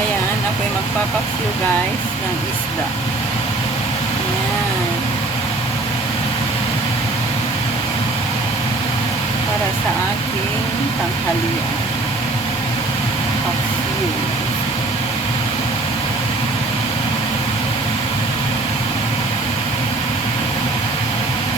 Ayan, ako'y magpapaksiw guys ng isda. Ayan. Para sa aking tanghalian. Paksiw.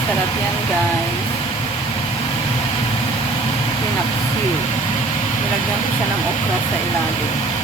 Sarap yan guys. Pinaksiw. Nilagyan ko siya ng okra sa ilalim.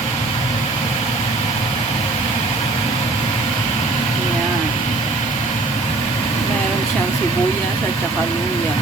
Sibuyas at saka luya.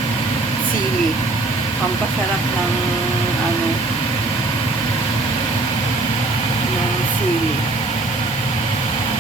Sili. Pampasarap ng ano ng sili.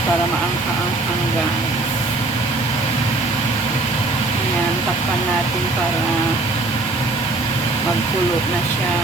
Para maangka-angkang guys. Ayan, takpan natin para magkulo na siya.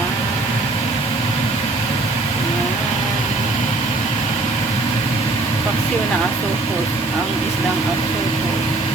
Paksiw na asukos. Ang islang asukos.